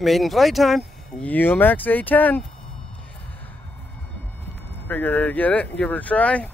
maiden flight time. UMX A10. Figured to get it and give her a try.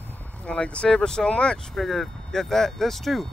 I like the Sabre so much, figured get that this too.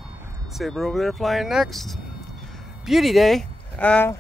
Sabre over there flying next. Beauty day. Uh,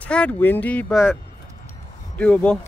tad windy, but doable.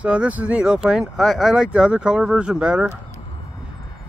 So this is a neat little plane. I, I like the other color version better,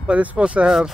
but it's supposed to have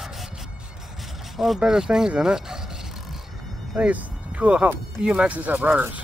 all the better things in it. I think it's cool how UMXs have rudders.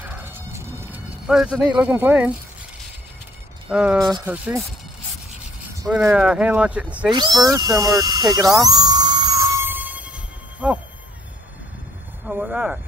But it's a neat looking plane. Uh, let's see. We're gonna uh, hand launch it in safe first, then we'll take it off. Oh, how about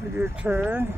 that? Your turn.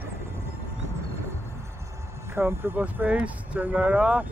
Comfortable space, turn that off.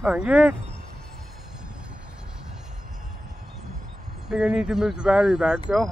Oh, Alright, good. think I need to move the battery back though.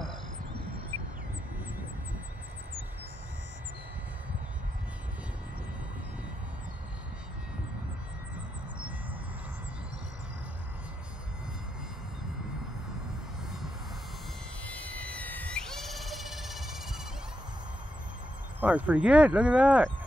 Oh, it's pretty good. Look at that.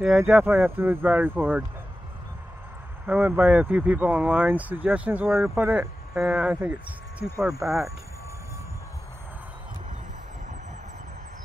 Yeah, I definitely have to move the battery forward. I went by a few people online suggestions where to put it and I think it's too far back.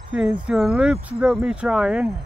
She's doing loops without me trying.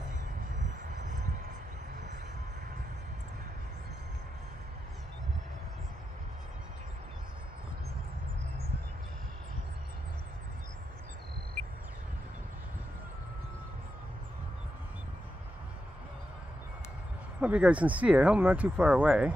Hope you guys can see it. I hope I'm not too far away.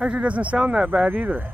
Actually doesn't sound that bad either.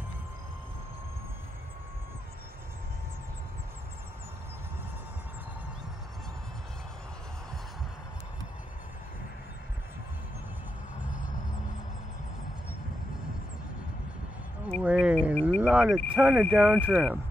Way, a lot of ton of down trim.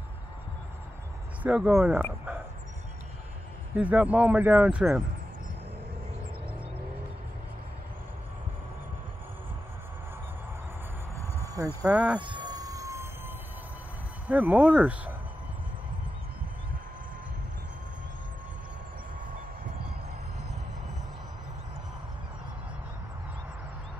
Still going up. He's up all my down trim. Nice pass. That motors.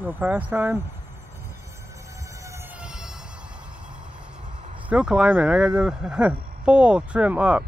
No pass time. Still climbing. I got the full trim up.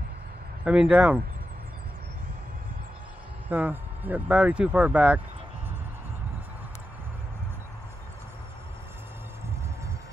I mean down. Uh, so, got battery too far back.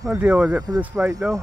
I'll deal with it for this flight though.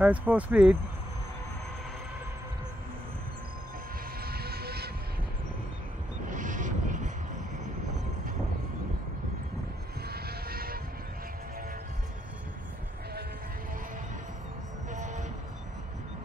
That's full speed.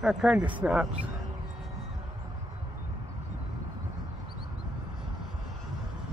That kind of snaps.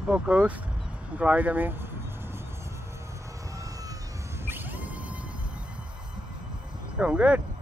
Full coast, glide I mean. Going good.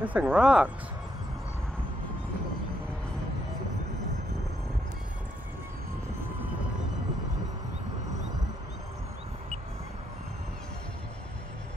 This thing rocks.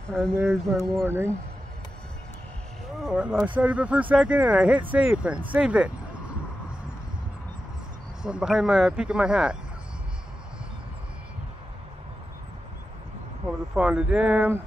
And there's my warning. Oh, I lost sight of it for a second and I hit save and saved it. Went behind my peak of my hat. Over the Fonda Dam.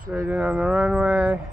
Straight in on the runway.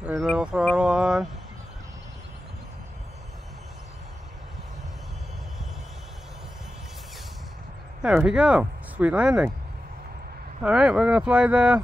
Very little throttle on. There we go. Sweet landing. All right, we're gonna fly the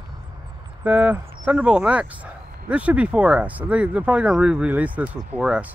the Thunderbolt next. This should be 4S. They, they're probably gonna re-release this with 4S,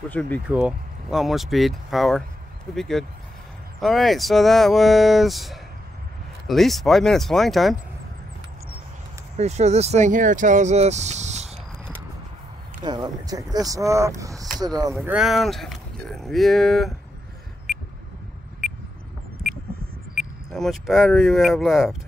which would be cool. A lot more speed, power, would be good. All right, so that was at least five minutes flying time. Pretty sure this thing here tells us. Yeah, let me take this off, sit it on the ground, get in view. How much battery do we have left?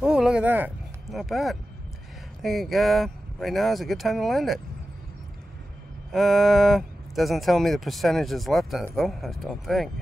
Oh, look at that. Not bad. I think uh, right now is a good time to land it. Uh, doesn't tell me the percentages left in it though, I don't think.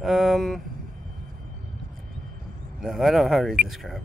Um, no, I don't know how to read this crap.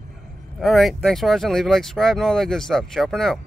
Alright, thanks for watching. Leave a like, subscribe, and all that good stuff. Ciao for now.